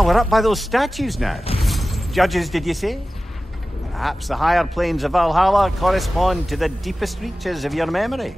Ah, we're up by those statues now. Judges, did you say? Perhaps the higher planes of Valhalla correspond to the deepest reaches of your memory.